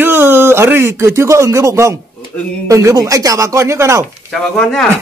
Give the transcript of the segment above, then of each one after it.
chứ ở đây cứ chưa có ưng cái bụng không? Ưng ưng cái bụng. Anh chào bà con nhé con nào. Chào bà con nhá.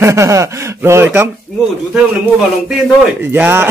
Rồi cắm. mua của chú thơm là mua vào lòng tin thôi. Dạ.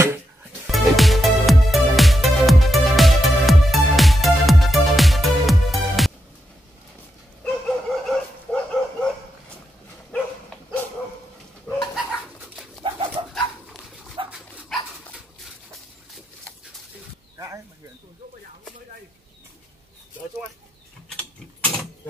Rồi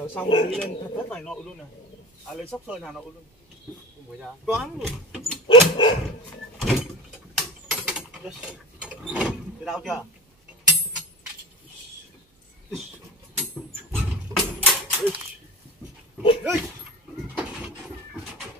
xong rồi đi lên thật thất Hà Nội luôn này. À lên Sóc Sơn Hà Nội luôn. Toán luôn. Cái đau chưa?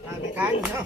À, cái cái nhá.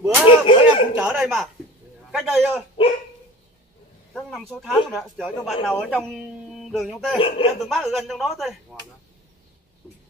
Bữa, bữa em cũng chở đây mà. Cách đây ờ, chắc năm sáu tháng rồi đã chở cho bạn nào ở trong đường trong tê em từng bác ở gần trong đó tê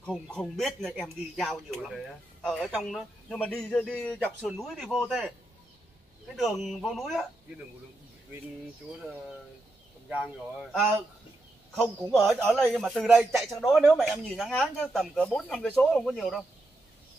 không không biết là em đi giao nhiều lắm. Ở, trong đó. Nhưng mà đi đi dọc sườn núi đi vô tê cái đường vô núi á. Cái đường của bên chú Tân Giang rồi. À, không cũng ở ở đây nhưng mà từ đây chạy sang đó nếu mà em nhìn ngắn ngán chứ tầm cỡ bốn năm cây số không có nhiều đâu.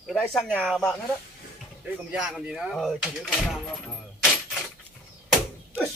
Từ đây sang nhà bạn hết đó. Đây còn Giang còn gì nữa? Ờ chỉ Tân Giang thôi hai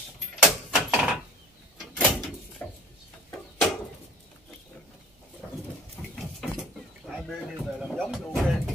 bên đi về làm giống luôn đi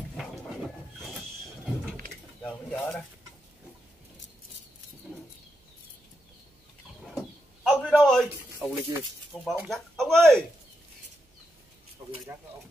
giờ mới vợ đây ông đi đâu rồi? Ông đi không phải ông dắt. Ông ơi! Ông này chắc ông.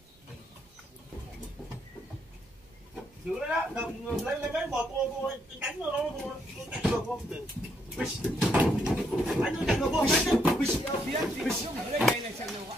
Giữ đấy đó. Đừng lấy lấy mấy mò cô cô đánh vào nó cô đánh vào cô anh cứ đánh vào cô đánh đấy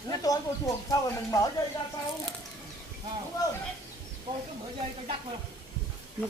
cái toán cô chuồng sao rồi mình mở dây ra sao? đúng không mà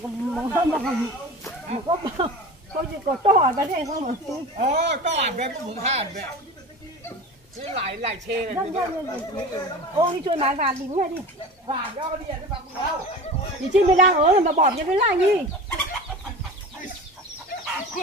có mà có mà có mà có có gì có to ở đây không mà ờ to ảnh về có bụng hai ảnh. Chứ lại lại chê này. dân ô đi chơi mái vàng đi ngay đi Vàng đó đi ăn vàng đâu. thì trên đây đang ở là mà bỏ như thế này đi Thank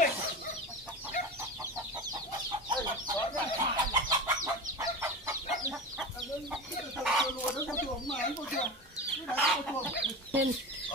you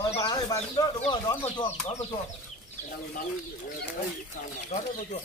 rồi bà ơi bà đứng đó đúng rồi đón vào chuồng đón vào chuồng đón vào chuồng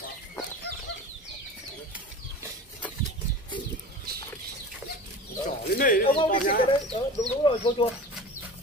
trỏ lên mê ông ông đi cái đấy ờ, đúng đúng rồi vô chuồng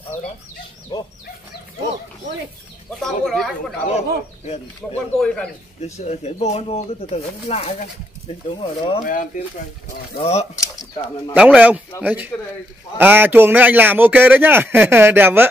ờ đó vô vô Vô đi có to của nó ăn con đó. Hiền. Một con côi cần. thế vô anh vô cứ từ từ nó lại ra. Đúng rồi đó. Ăn quay đó. Đóng này không? Đấy. à chuồng này anh làm ok đấy nhá. Đẹp á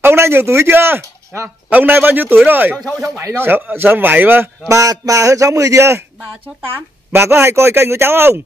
ông nay nhiều tuổi chưa? Hả? ông nay bao nhiêu tuổi rồi? Sáu sáu sáu bảy thôi. sáu sáu bảy mà. Bà bà hơn 60 chưa? Bà số tám. Bà có hay coi kênh của cháu không?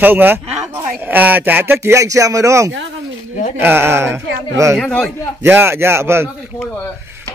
Không. Hả? À coi. À chả các chị anh xem rồi đúng không? Nhớ con mình. À, à, vâng. Dạ dạ vâng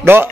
Đó.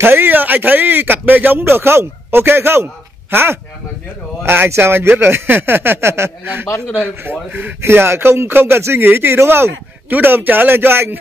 Thấy ờ, anh thấy cặp bê giống được không? Ok không? Hả? Em anh biết rồi. À anh sao anh biết rồi? Anh đang bắn cái đây bỏ nó tí dạ không không cần suy nghĩ gì đúng không? Chú đơm trở lên cho anh.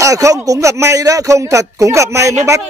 À không cũng gặp may đó. Không thật cũng gặp may mới bắt.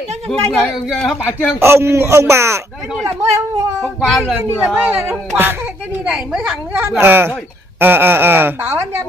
Ông ông bà à à à à. Bảo anh em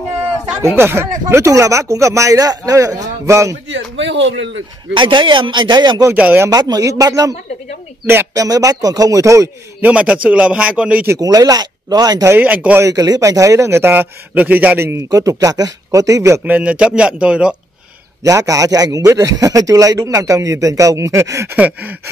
cũng gặp nói chung là bác cũng gặp may đó. Vâng. Điện mấy hôm lên anh thấy em anh thấy em con chờ em bắt mà ít bắt lắm. Bắt được cái giống đi. Đẹp em mới bắt còn không thì thôi. Nhưng mà thật sự là hai con đi thì cũng lấy lại. Đó anh thấy anh coi clip anh thấy đó người ta được khi gia đình có trục trặc á có tí việc nên chấp nhận thôi đó. Giá cả thì anh cũng biết rồi. Chú lấy đúng 500 nghìn tiền công.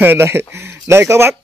Đây đây các bác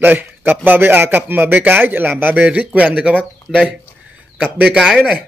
đây cặp ba b à cặp mà bê cái chị làm ba b rít quen thì các bác đây cặp bê cái này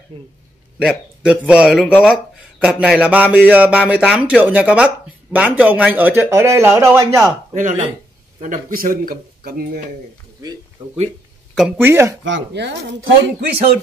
đẹp tuyệt vời luôn các bác cặp này là 30 ờ, 38 triệu nha các bác bán cho ông anh ở trên ở đây là ở đâu anh nhờ Đây là đầm. Là đầm Quý Sơn cầm cầm cầm Quý. Cẩm Quý à Vâng. Thôn Quý Sơn.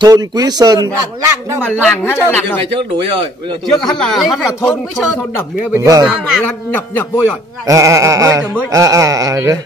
thôn Quý Sơn làng làng Nhưng mà làng hay là làng ngày trước đuổi rồi bây giờ tôi Trước hắn là hắn là thôn thôn Quý thôn Sơn. thôn đầm kia bây Vâng. hắn nhập nhập vô rồi. à à à Mới à à à à.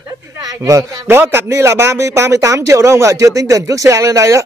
Vâng. đó cặp ni là 30 38 triệu đâu không ạ? Chưa tính tiền cước xe lên đây đó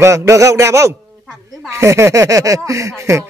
vâng được không? Đẹp không? Đầu.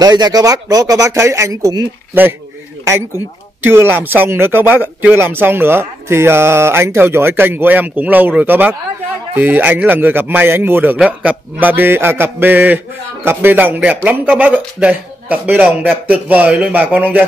đây nha các bác. Đó các bác thấy anh cũng đây anh cũng chưa làm xong nữa các bác ạ, chưa làm xong nữa. Thì ờ, anh theo dõi kênh của em cũng lâu rồi các bác. Thì anh là người cặp may anh mua được đó. Cặp ba b à cặp b cặp b đồng đẹp lắm các bác ạ. Đây cặp b đồng đẹp tuyệt vời luôn bà con ông chưa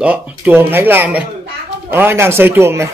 đó chuồng anh làm này. Đó anh đang xây chuồng này.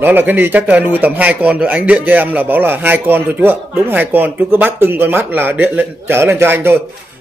Đó là cái ni chắc à, nuôi tầm hai con rồi anh điện cho em là báo là hai con thôi chú ạ. Đúng hai con chú cứ bắt ưng con mắt là điện lên trở lên cho anh thôi.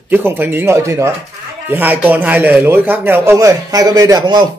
Chứ không phải nghĩ ngợi gì nữa. Chỉ hai con hai lề lối khác nhau. Ông ơi hai con bê đẹp không ông?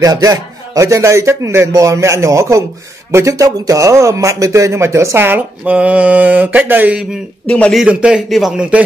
Đẹp chưa? Ở trên đây chắc nền bò mẹ nhỏ không? Bởi trước cháu cũng chở mặn bt nhưng mà chở xa lắm. Ờ, cách đây nhưng mà đi đường t đi vòng đường t.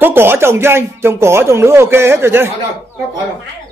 Có cỏ trồng chứ anh? Trồng cỏ trồng nước ok hết rồi chứ.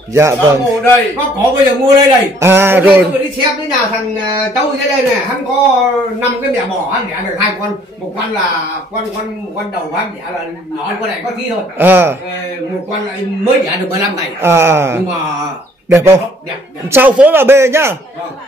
Dạ vâng Mua đây. Có có bây giờ mua đây này. À, Hôm nay rồi. Tôi đi xem cái nhà thằng à, cháu dưới đây này, hắn có năm cái mẹ bò hắn đẻ được hai con, một con là con con một con đầu hắn đẻ là nhỏ con này có tí thôi. à Ờ, một con lại mới đẻ được 15 ngày. à. Nhưng mà đẹp không đẹp đẹp. sau phối 3B nhá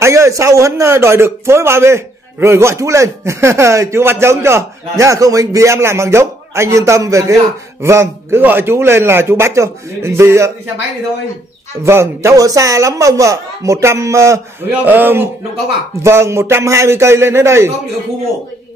anh ơi sau hắn ờ, đòi được phối 3B rồi gọi chú lên chú bắt giống cho nhá không anh vì em làm hàng giống anh yên tâm về cái vâng cứ gọi chú lên là chú bắt cho. Vì xe- máy thôi. vâng cháu ở xa lắm ông ạ. Một trăm ờ, ờ, à? vâng 120 cây lên đến đây.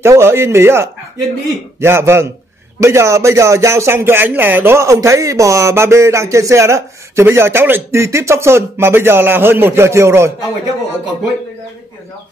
Cháu ở Yên Mỹ ạ. Yên đi. dạ vâng bây giờ bây giờ giao xong cho anh là đó ông thấy bò 3B đang trên xe đó thì bây giờ cháu lại đi tiếp Sóc Sơn mà bây giờ là hơn một giờ chiều rồi Ông ở chỗ ở còn cuối.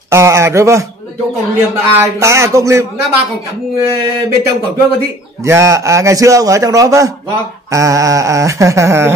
à à rồi vâng Chỗ còn liềm à. À, Cổng Liềm. Ngã ba còn cắm ờ, bên trong còn cuối có tí. Dạ, à, ngày xưa ông ở trong đó phải? Vâng. À, à, Đi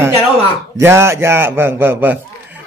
à. nhà đâu mà. dạ, dạ, vâng, vâng, vâng.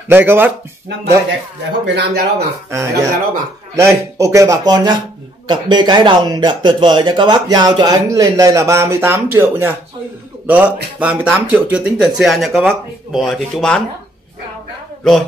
Đây các bác. năm ba giải giải miền Nam ra đó mà À, dạ. ra đó mà Đây, ok bà con nhá. Cặp bê cái đồng đẹp tuyệt vời nha các bác. Giao cho anh lên đây là 38 triệu nha. Đó, 38 triệu chưa tính tiền xe nha các bác. Bò thì chú bán. Rồi.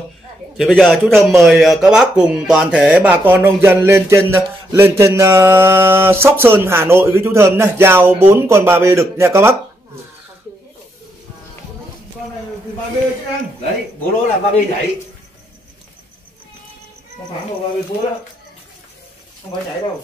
Thì bây giờ chú Thơm mời ờ, các bác cùng toàn thể bà con nông dân lên trên lên trên ờ, Sóc Sơn Hà Nội với chú Thơm nhá. Giao bốn con ba bê đực nha các bác. Con này thì ba bê chứ anh. đấy bố lỗ là ba bê nhảy Không phải một ba bê phối đâu. Không phải nhảy đâu.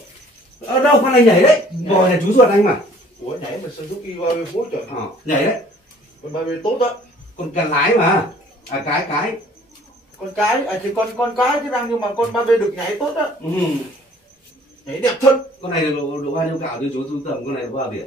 ở đâu con này nhảy đấy bò nhà chú ruột anh mà Ủa nhảy mà Suzuki ba bê phối trời. ờ, nhảy đấy Con ba bê tốt đó. con cần lái mà à cái cái Con cái à thì con con cái chứ đang nhưng mà con ba bê được nhảy tốt đó. ừ. Nhảy đẹp thật. con này là độ, độ bao nhiêu cạo từ chú chú tầm con này là Bao nhiêu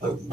14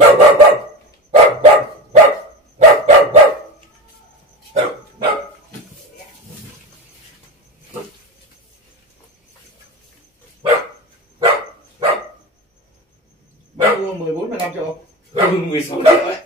15 triệu. hơn 16 triệu đấy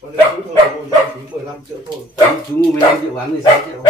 Con này chú thôi thôi giá chỉ 15 triệu thôi. chú mua 15 triệu bán 16 triệu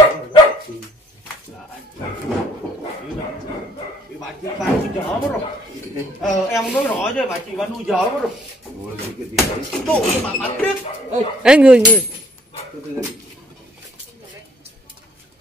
Bà chị bán nuôi chó mất rồi. Ờ em nói rõ chứ bà chị bán nuôi chó mất rồi. Cho bà bán biết. Ê người người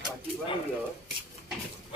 Bà chị bán nuôi chó.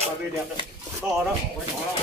Ba bê đẹp đấy. To đó, không phải nhỏ đâu.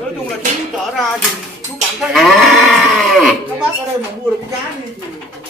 Nói chung là chú trở ra thì chú cảm thấy các bác ở đây mà mua được cái giá thì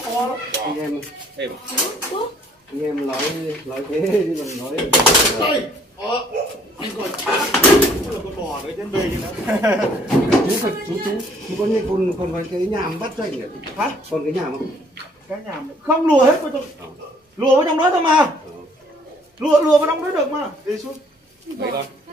to lắm. anh em anh em nói nói thế chứ còn nói con bò với trên bề chứ nữa. chú thật chú chú chú có nghe con con cái nhà bắt cho này nhỉ Hả? còn cái nhà không Cái nhà không lùa hết vào trong, lùa vào trong đó thôi mà. Lùa lùa vào trong đó được mà. Đi xuống.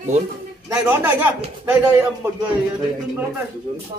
bốn Này đón đây nhá. Đây đây một người đứng đón đây.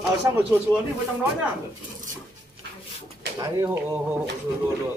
ở xong rồi xuống xuống đi vào trong đó nhá. cái hộ hộ hộ lùa lùa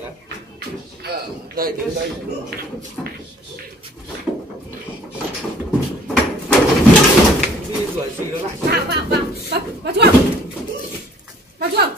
cái đây đây đi đuổi gì nó lại vào vào vào vào vào chuồng vào chuồng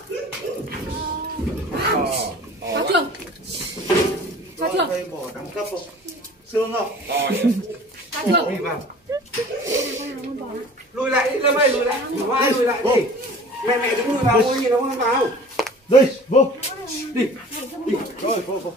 vào chuồng vào chuồng Đây bỏ đẳng cấp không? Xương không? vào chuồng đi vào lùi lại đi lâm ơi lùi lại lùi lại lùi lại đi mẹ mẹ đứng lùi vào ôi nhìn nó không vào Đi, vô. đi đi Rồi, vô vô.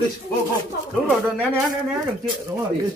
Đi, vô vô. Đúng rồi, đừng né né né né đừng chịu. Đúng rồi, đi.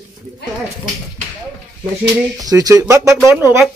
mẹ xì đi Chị chị bác bác đón rồi bác.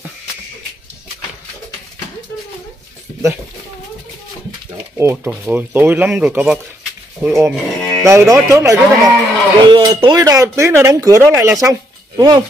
Đây. Ồ trời ơi, tối lắm rồi các bác. Tôi ôm. Rồi đó chốt lại chốt lại mà. Rồi ờ, tối ra tí nữa đóng cửa đó lại là xong. đúng không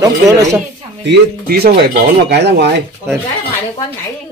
đóng cửa là xong tí tí sau phải bỏ một cái ra ngoài đây cái ngoài đây con nhảy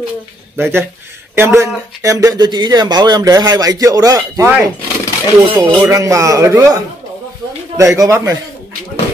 đây chơi em điện em điện cho chị cho em bảo em để 27 triệu đó chị Thôi. không- mua sổ răng mà ở rứa đây có bác này.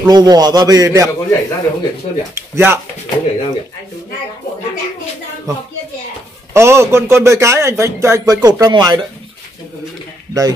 Lô bò và bì đẹp. Có nhảy ra được không nhỉ? Dạ. Không nhảy ra nhỉ? Ờ con con bê cái anh phải anh phải cột ra ngoài đó. Đây.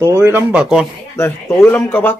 Tối lắm bà con. Đây tối lắm các bác.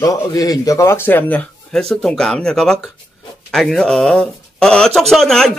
Đó ghi hình cho các bác xem nha. Hết sức thông cảm nha các bác. Anh nó ở ở, ở sóc sơn hả anh?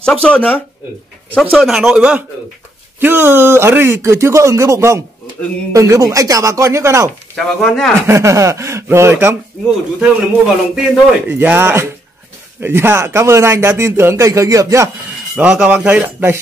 Sóc sơn. Hả? Ừ. sóc sơn hà nội Ừ. chứ ở đây chứ có ưng cái bụng không? Ưng ưng cái bụng. anh chào bà con nhé con nào. Chào bà con nhá. Rồi cảm mua của chú thơm là mua vào lòng tin thôi. Dạ. Dạ cảm ơn anh đã tin tưởng kênh khởi nghiệp nhá. Đó các bác thấy đây.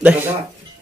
Đây.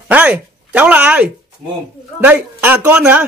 Đây cháu là ai? Mồm. Đây à con hả?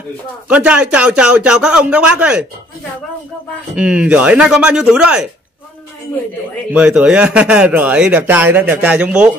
Con trai chào chào chào các ông các bác ơi. Con chào các ông các bác, ừ giỏi. Nay con bao nhiêu tuổi rồi? Con năm nay 10 tuổi. 10 tuổi rồi đẹp trai đó đẹp trai giống bố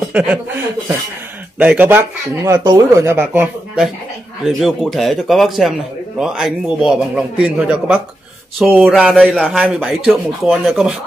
đây, các bác cũng à, tối rồi nha bà con. Đây, review cụ thể cho các bác xem này. Đó, anh mua bò bằng lòng tin thôi cho các bác. Xô ra đây là 27 triệu một con nha các bác.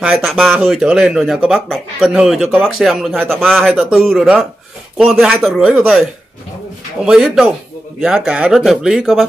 Hai tạ ba hơi trở lên rồi nha các bác. Đọc cân hơi cho các bác xem luôn. Hai tạ ba, hai tạ tư rồi đó. Con tới hai tạ rưỡi rồi thầy. Không phải ít đâu. Giá cả rất hợp lý các bác.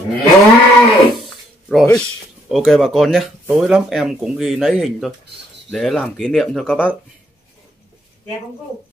Rồi, ok bà con nhé. Tối lắm, em cũng ghi lấy hình thôi. Để làm kỷ niệm cho các bác.